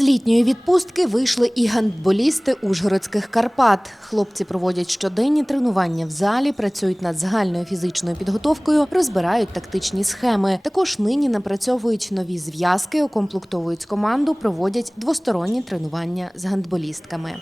Із літньої відпустки вийшли і гандболісти Ужгородських Карпат. Хлопці проводять щоденні тренування в залі, працюють над загальною фізичною підготовкою, розбирають тактичні схеми. Також нині напрацьовують нові зв'язки, окомплектовують команду, проводять двосторонні тренування з гандболістками.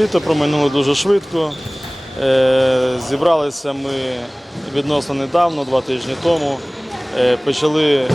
Літо проминуло дуже швидко. Е, Зібралися ми відносно недавно, два тижні тому. Е, Почали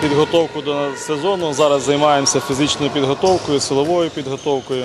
підготовку до сезону. Зараз займаємося фізичною підготовкою, силовою підготовкою.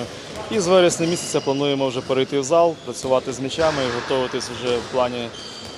І з вересня місяця плануємо вже перейти в зал, працювати з м'ячами і готуватись вже в плані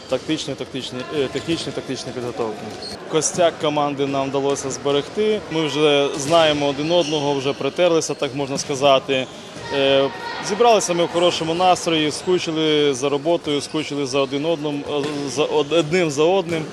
тактичної, тактичної, е, технічної, тактичної підготовки. Костяк команди нам вдалося зберегти. Ми вже знаємо один одного, вже притерлися, так можна сказати. Е, Зібралися ми в хорошому настрої, скучили за роботою, скучили за один одним, е, за одним за одним.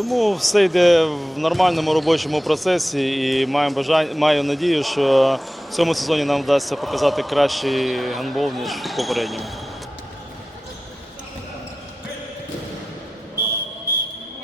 Тому все йде в нормальному робочому процесі і маємо бажання, маю надію, що в цьому сезоні нам вдасться показати кращий гандбол, ніж в попередньому.